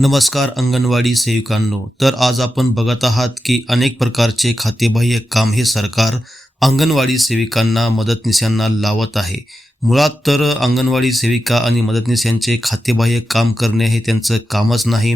नमस्कार अंगणवाडी सेविकांनो तर आज आपण बघत आहात की अनेक प्रकारचे खातेबाह्य काम हे सरकार अंगणवाडी सेविकांना मदतनीसांना लावत आहे. मुळात तर अंगणवाडी सेविका आणि मदतनीस यांचे खातेबाह्य काम करणे हे त्यांचं कामच नाही.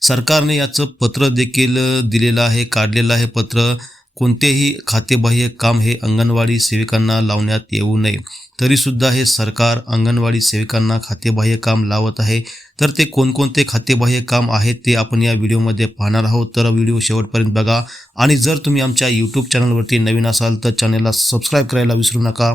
सरकारने याचं पत्र देखील दिलेलं आहे काढलेलं आहे पत्र. कोणतेही खातेबाह्य काम हे अंगणवाडी सेविकांना लावण्यात येऊ नये. तरीसुद्धा हे सरकार अंगणवाडी सेविकांना खातेबाह्य काम लावत आहे. तर ते कोणकोणते खातेबाह्य काम आहेत ते आपण या व्हिडिओमध्ये पाहणार आहोत. तर व्हिडिओ शेवटपर्यंत बघा. आणि जर तुम्ही आमच्या यूट्यूब चॅनलवरती नवीन असाल तर चॅनलला सबस्क्राईब करायला विसरू नका.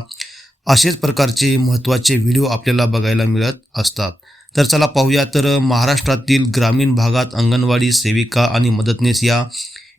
असेच प्रकारचे महत्त्वाचे व्हिडिओ आपल्याला बघायला मिळत असतात. तर चला पाहूया. तर महाराष्ट्रातील ग्रामीण भागात अंगणवाडी सेविका आणि मदतनीस या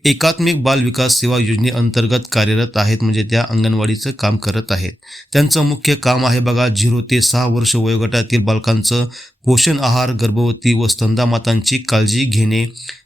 एकात्मिक बाल विकास सेवा योजनेअंतर्गत कार्यरत आहेत म्हणजे त्या अंगणवाडीचं काम करत आहेत. त्यांचं मुख्य काम आहे बघा झिरो ते सहा वर्ष वयोगटातील बालकांचं पोषण आहार गर्भवती व स्तंदा मातांची काळजी घेणे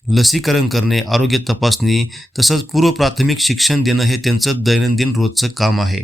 लसीकरण करणे आरोग्य तपासणी तसंच पूर्व प्राथमिक शिक्षण देणं हे त्यांचं दैनंदिन रोजचं काम आहे.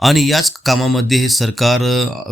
आणि याच कामामध्ये हे सरकार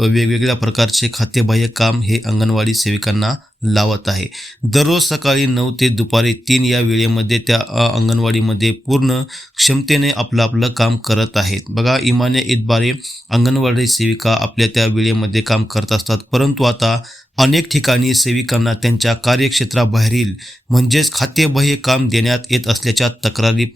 वेगवेगळ्या प्रकारचे खातेबाह्य काम हे अंगणवाडी सेविकांना लावत आहे. दररोज सकाळी नऊ ते दुपारी तीन या वेळेमध्ये त्या अंगणवाडीमध्ये पूर्ण क्षमतेने आपलं आपलं काम करत आहेत. बघा इमाने इतबारे अंगणवाडी सेविका आपल्या त्या वेळेमध्ये काम करत असतात. परंतु आता अनेक ठिकाणी सेविकांना त्यांच्या कार्यक्षेत्राबाहेरील म्हणजेच खातेबाह्य काम देण्यात येत असल्याच्या तक्रारी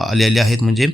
आलेल्या आहेत. म्हणजे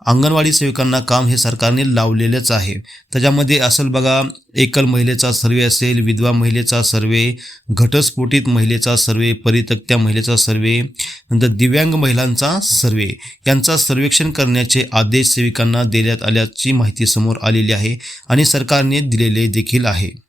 अंगणवाडी सेविकांना काम हे सरकारने लावलेलंच आहे. त्याच्यामध्ये असेल बघा एकल महिलेचा सर्वे असेल विधवा महिलेचा सर्वे घटस्फोटित महिलेचा सर्वे परितक्त्या महिलेचा सर्वे नंतर दिव्यांग महिलांचा सर्वे. यांचा सर्वेक्षण करण्याचे आदेश सेविकांना देण्यात आल्याची माहिती समोर आलेली आहे आणि सरकारने दिलेले देखील आहे.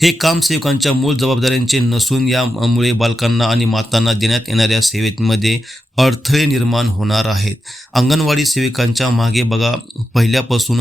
हे काम सेवकांच्या मूळ जबाबदाऱ्यांचे नसून यामुळे बालकांना आणि मातांना देण्यात येणाऱ्या सेवेमध्ये अडथळे निर्माण होणार आहेत. अंगणवाडी सेविकांच्या मागे बघा पहिल्यापासून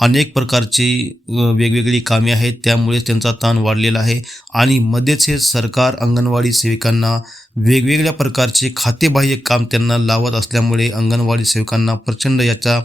अनेक प्रकारची वेगवेगळी कामे आहेत त्यामुळे त्यांचा ताण वाढलेला आहे. आणि मध्येच हे सरकार अंगणवाडी सेविकांना वेगवेगळ्या प्रकारचे खातेबाह्य काम त्यांना लावत असल्यामुळे अंगणवाडी सेविकांना प्रचंड याचा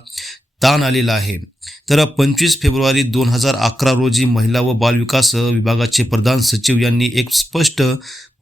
ताण आलेला आहे. तर पंचवीस फेब्रुवारी दोन हजार अकरा रोजी महिला व बालविकास विभागाचे प्रधान सचिव यांनी एक स्पष्ट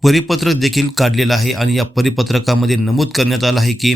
परिपत्रक देखील काढलेलं आहे आणि या परिपत्रकामध्ये नमूद करण्यात आलं आहे की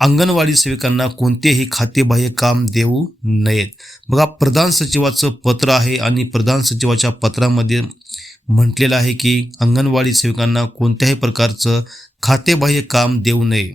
अंगणवाडी सेविकांना कोणतेही खातेबाह्य काम देऊ नयेत. बघा प्रधान सचिवाचं पत्र आहे आणि प्रधान सचिवाच्या पत्रामध्ये म्हटलेलं आहे की अंगणवाडी सेविकांना कोणत्याही प्रकारचं खातेबाह्य काम देऊ नये.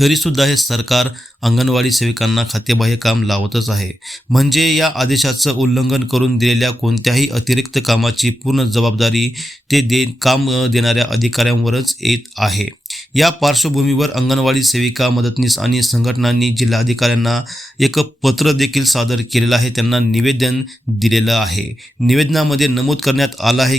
तरीसुद्धा हे सरकार अंगणवाडी सेविकांना खातेबाह्य काम लावतच आहे. म्हणजे या आदेशाचं उल्लंघन करून दिलेल्या कोणत्याही अतिरिक्त कामाची पूर्ण जबाबदारी ते दे काम देणाऱ्या अधिकाऱ्यांवरच येत आहे. या पार्श्वभूमीवर अंगणवाडी सेविका मदतनीस आणि संघटनांनी जिल्हाधिकाऱ्यांना एक पत्र देखील सादर केलेलं आहे. त्यांना निवेदन दिलेलं आहे. निवेदनामध्ये नमूद करण्यात आलं आहे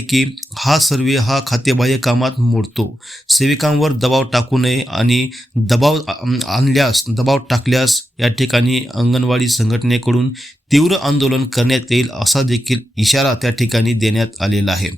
की हा सर्वे हा खातेबाह्य कामात मोडतो. सेविकांवर दबाव टाकू नये आणि दबाव आणल्यास दबाव टाकल्यास या ठिकाणी अंगणवाडी संघटनेकडून तीव्र आंदोलन करण्यात येईल असा देखील इशारा त्या ठिकाणी देण्यात आलेला आहे.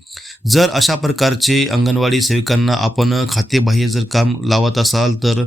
जर अशा प्रकारचे अंगणवाडी सेविकांना आपण खातेबाह्य जर काम लावत असाल तर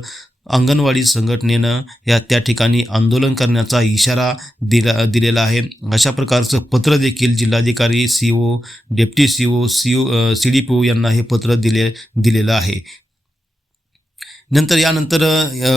अंगणवाडी संघटनेनं या त्या ठिकाणी आंदोलन करण्याचा इशारा दिला दिलेला आहे. अशा प्रकारचं पत्र देखील जिल्हाधिकारी C O deputy C O C O C D P O यांना हे पत्र दिले दिलेलं आहे. नंतर यानंतर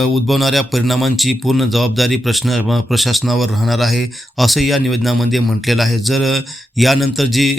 उद्भवणाऱ्या परिणामांची पूर्ण जबाबदारी प्रश्न प्रशासनावर राहणार आहे असं या निवेदनामध्ये म्हटलेलं आहे. जर यानंतर जी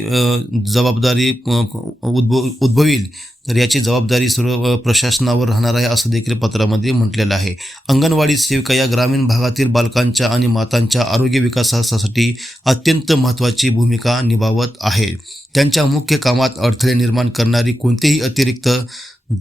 जबाबदारी उद्भव उद्भवील तर याची जबाबदारी सर्व प्रशासनावर राहणार आहे असं देखील पत्रामध्ये म्हटलेलं आहे. अंगणवाडी सेविका या ग्रामीण भागातील बालकांच्या आणि मातांच्या आरोग्य विकासासाठी अत्यंत महत्त्वाची भूमिका निभावत आहे. त्यांच्या मुख्य कामात अडथळे निर्माण करणारी कोणतीही अतिरिक्त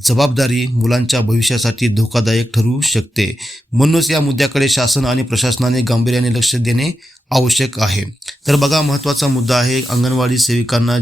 जबाबदारी मुलांच्या भविष्यासाठी धोकादायक ठरू शकते. म्हणूनच या मुद्द्याकडे शासन आणि प्रशासनाने गांभीर्याने लक्ष देणे आवश्यक आहे. तर बघा महत्त्वाचा मुद्दा आहे अंगणवाडी सेविकांना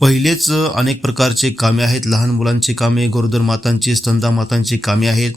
पहिलेच अनेक प्रकारचे कामे आहेत. लहान मुलांची कामे गरोदर मातांची स्तंदा मातांची कामे आहेत.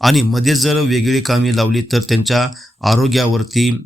आणि मध्ये जर वेगळी कामे लावली तर त्यांच्या आरोग्यावरती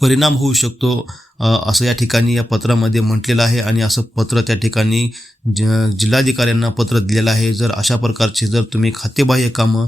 परिणाम होऊ शकतो. असं या ठिकाणी या पत्रामध्ये म्हटलेलं आहे आणि असं पत्र त्या ठिकाणी ज जिल्हाधिकाऱ्यांना पत्र दिलेलं आहे. जर अशा प्रकारचे जर तुम्ही खातेबाह्य कामं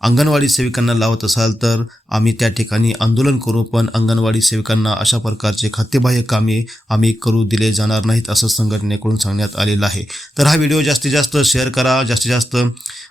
अंगणवाडी सेविकांना लावत असाल तर आम्ही त्या ठिकाणी आंदोलन करू पण अंगणवाडी सेविकांना अशा प्रकारचे खातेबाह्य कामे आम्ही करू दिले जाणार नाहीत असं संघटनेकडून सांगण्यात आलेलं आहे. तर हा व्हिडिओ जास्तीत जास्त शेअर करा जास्तीत जास्त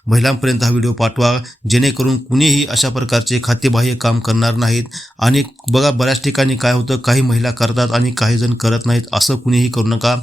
महिलांपर्यंत हा व्हिडिओ पाठवा जेणेकरून कुणीही अशा प्रकारचे खातेबाह्य काम करणार नाहीत. आणि बघा बऱ्याच ठिकाणी काय होतं काही महिला करतात आणि काही जण करत नाहीत असं कुणीही करू नका.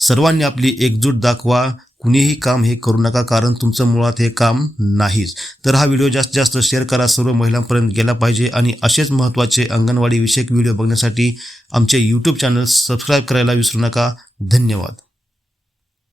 सर्वांनी आपली एकजूट दाखवा. कुणीही काम हे करू नका कारण तुमचं मुळात हे काम नाहीच. तर हा व्हिडिओ जास्तीत जास्त शेअर करा सर्व महिलांपर्यंत गेला पाहिजे आणि असेच महत्त्वाचे अंगणवाडी विषयक व्हिडिओ बघण्यासाठी आमचे यूट्यूब चॅनल सबस्क्राईब करायला विसरू नका. धन्यवाद.